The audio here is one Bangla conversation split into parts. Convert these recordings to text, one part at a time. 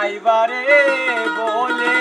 আইবারে বলে।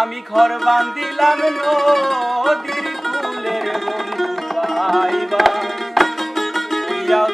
আমি ঘর বান্ধিলাম নদীর ফুলের বন্ধু পাইবা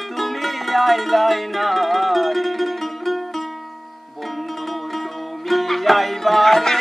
তুমি আইলাই না বন্ধু তুমি আইবারে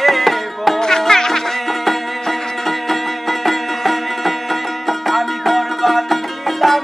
বলে। আমি ঘর বান্ধিলাম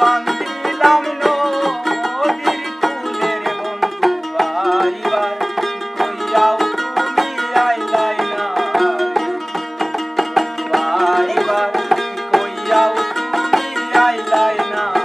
যায় না